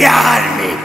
प्यार में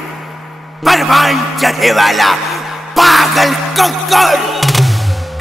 परवान चढ़े वाला पागल कुकुर।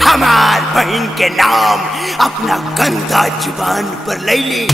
हमार बहन के नाम अपना गंदा ज़ुबान पर ले ली।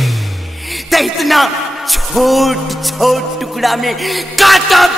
तो इतना छोट छोट टुकड़ा में काटब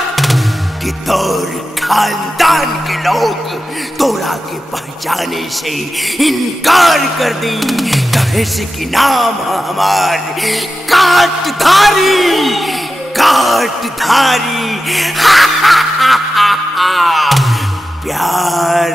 कि तोर खानदान के लोग तोरा के पहचाने से इनकार कर दी। कहे से कि नाम हमार काटधारी। काटधारी प्यार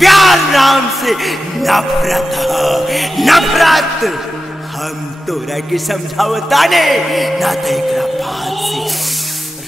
प्यार नाम से नफरत है। नफरत, हम तोरा के समझावता ने ना तो एकरा बात से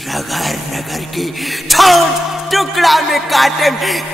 रगड़ रगड़ के छोट टुकड़ा में काटे।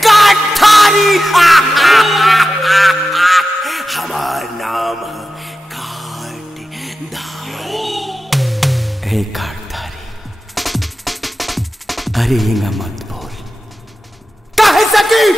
काठारी हमार अरे हिंगा मत बोल। कहे सकी,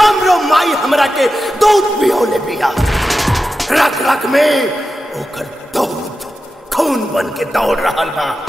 हमरो माई हमरा के दूध पियोले पिया। रख रख में, ओकर दूध खून बन के दौड़ रहा बा।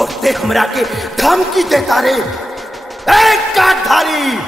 और ते हमरा के धमकी देता रे। एक काटधारी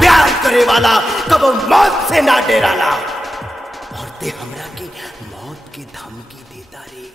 प्यार करे वाला कब मौत से ना डेराला। और ते हमरा के मौत की धमकी देता रे।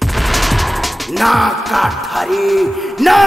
ना काटधारी ना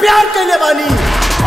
प्यार कैले बानी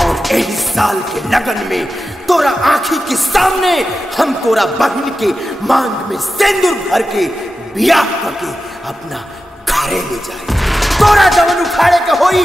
और इस साल के लगन में तोरा आंखी के सामने हम तोरा बहन के मांग में सिंदूर भर के बियाह करके अपना घरे ले जाए। तोरा जवन उखाड़े के होई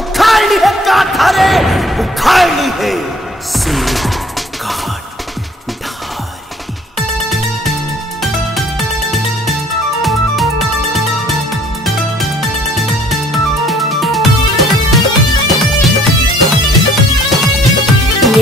उखाड़ ली है का घरे उखाड़ ली है सिर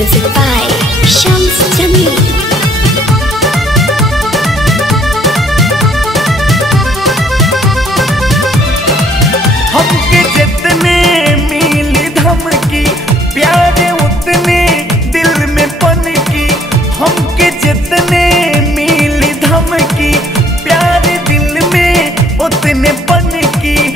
music. Bye.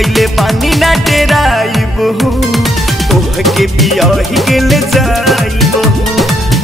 गईले पानी ना डेराइब तोह के बियाही ले जाइब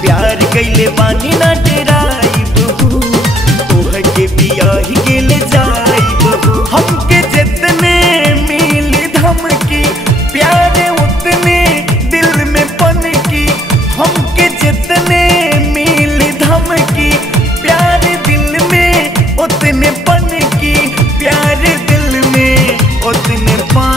प्यार कैले पानी ना डेराइब तोह के बियाही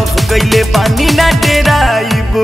लव कैले पानी ना डेराइब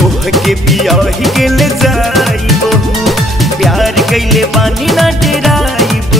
तोह के बियाही गेल जाइब प्यार कैले पानी ना डेराइब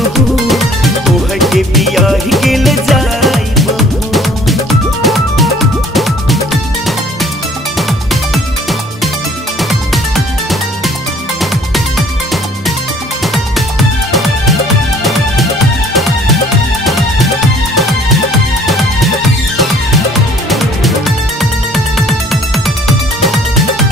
तोह के बियाही ले जाइब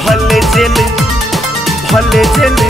भले जेल भले जेल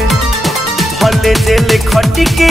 भले जेल खटके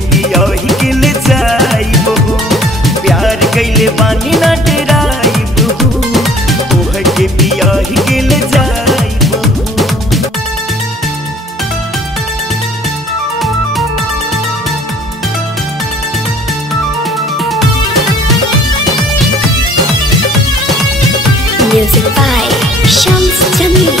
music by Shams Jamil.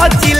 हचिल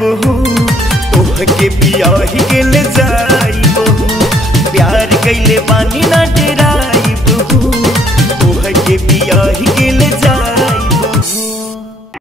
के तोहके ही के ले जाई बहू। प्यार कैले बानी ना डेरा।